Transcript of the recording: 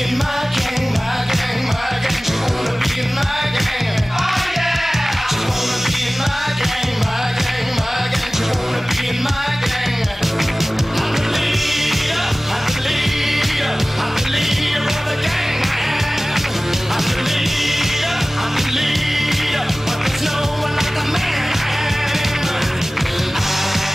in my